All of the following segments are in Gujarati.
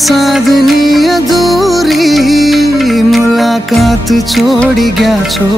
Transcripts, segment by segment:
સાધની અધૂરી મુલાકાત છોડી ગયા છો.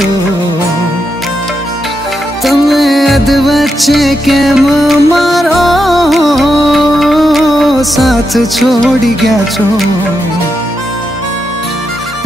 તમે અધ વચ્ચે કેમ મારો સાથ છોડી ગયા છો?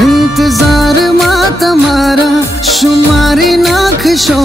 ઇંતજારમાં તમારા શું મારી નાખશો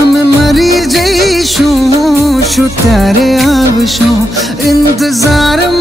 અમે મરી જઈશું, શું ત્યારે આવશો? ઇંતજારમાં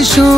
નાખશો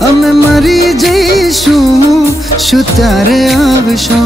અમે મરી જઈશું શું ત્યારે આવશો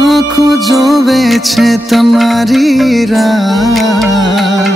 આંખો જોવે છે તમારી રાહ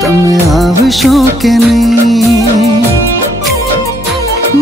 તમે આવશો કે નહીં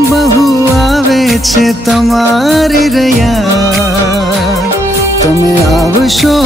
બહુ આવે છે તમારી રહ્યા તમે આવશો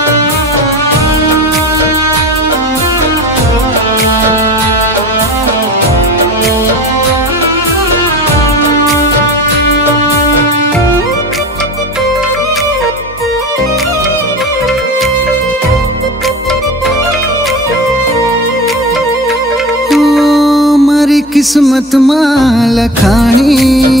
કિસ્મતમાં લખાણી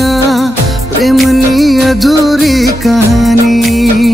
આ પ્રેમની અધૂરી કહાની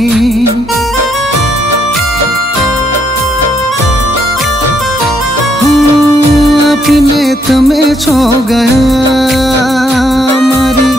આપીને તમે છો ગયા મારી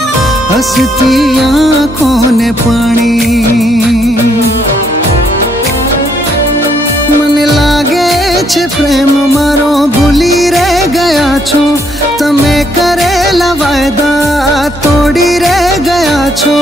હસતી આંખોને પાણી મને લાગે છે પ્રેમ મારો ભૂલી રે છો? તમે કરેલા વાયદા તોડી રે ગયા છો.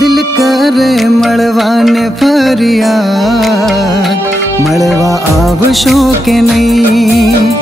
દિલ કરે મળવાને ફરિયાદ. મળવા આવશો કે નહીં?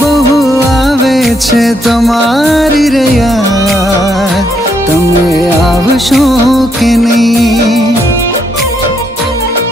બહુ આવે છે તમારી રહ્યા તમે આવશો કે નહીં?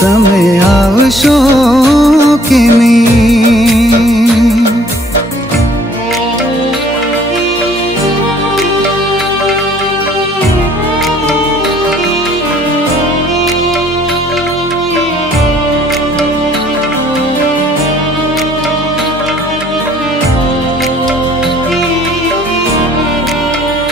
તમે આવશો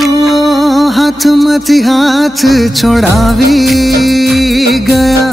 ઓ, હાથમાંથી હાથ છોડાવી ગયા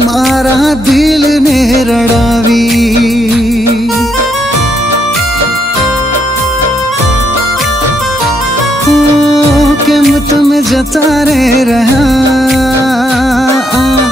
મારા દિલને રડાવી ઓ, કેમ તમે જતા રે રહ્યા આ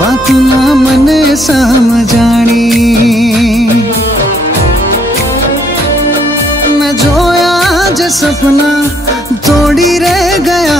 વાતના મને સમજાણી મેં જોયા જ સપના તોડી રે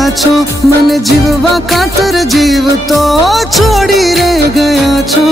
ગયા છો? મને જીવવા કાતર જીવ તો છોડી રે ગયા છો.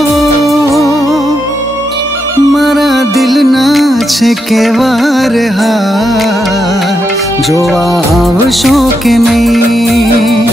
મારા દિલના છે કેવાર હા જોવા આવશો કે નહીં?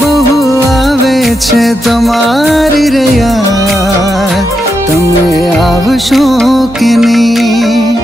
બહુ આવે છે તમારી રહ્યા તમે આવશો કે નહીં?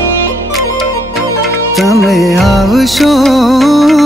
તમે આવશો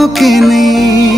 के नहीं